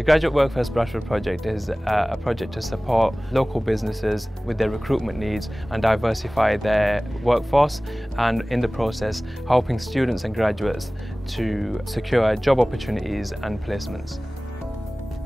The Graduate Workforce Bradford project is uh, a project to support local businesses with their recruitment needs and diversify their workforce and in the process helping students and graduates to secure job opportunities and placements.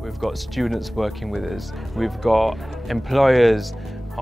We've got students working with us, we've got employers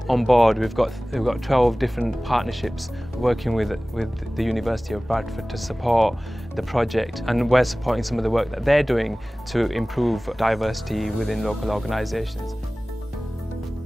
on board. We've got, we've got 12 different partnerships working with, with the University of Bradford to support the project and we're supporting some of the work that they're doing to improve diversity within local organisations.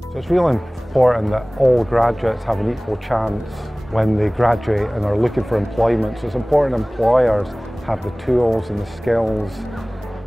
So it's really important that all graduates have an equal chance when they graduate and are looking for employment. So it's important employers have the tools and the skills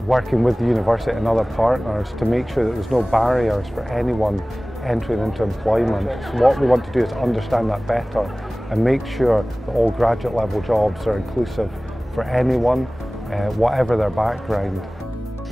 working with the university and other partners to make sure that there's no barriers for anyone entering into employment. So what we want to do is understand that better and make sure that all graduate level jobs are inclusive for anyone, uh, whatever their background.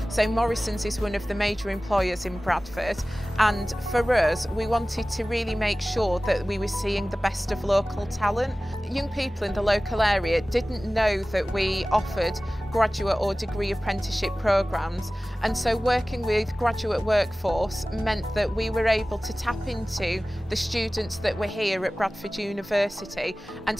So Morrison's is one of the major employers in Bradford and for us we wanted to really make sure that we were seeing the best of local talent. Young people in the local area didn't know that we offered graduate or degree apprenticeship programs and so working with graduate workforce meant that we were able to tap into the students that were here at Bradford University and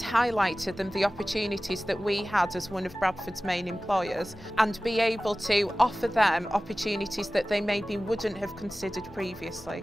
highlight to them the opportunities that we had as one of Bradford's main employers and be able to offer them opportunities that they maybe wouldn't have considered previously.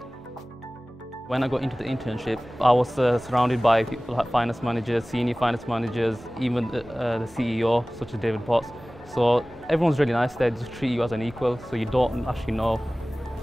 When I got into the internship, I was uh, surrounded by people like finance managers, senior finance managers, even the, uh, the CEO, such as David Potts. So everyone's really nice there, just treat you as an equal, so you don't actually know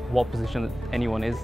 what position anyone is.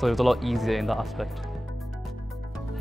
So it was a lot easier in that aspect.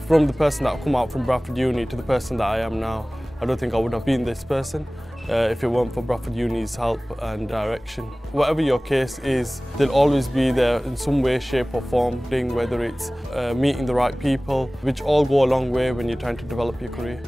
From the person that I come out from Bradford Uni to the person that I am now, I don't think I would have been this person uh, if it weren't for Bradford Uni's help and direction. Whatever your case is, they'll always be there in some way, shape or form, whether it's uh, meeting the right people, which all go a long way when you're trying to develop your career.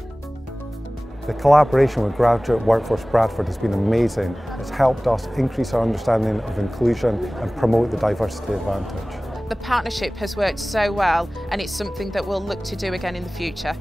The collaboration with Graduate Workforce Bradford has been amazing. It's helped us increase our understanding of inclusion and promote the diversity advantage. The partnership has worked so well and it's something that we'll look to do again in the future.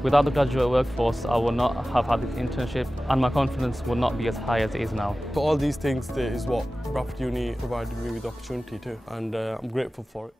Without the graduate workforce, I would not have had this internship and my confidence would not be as high as it is now. For all these things, is what Bradford Uni provided me with the opportunity to and uh, I'm grateful for it.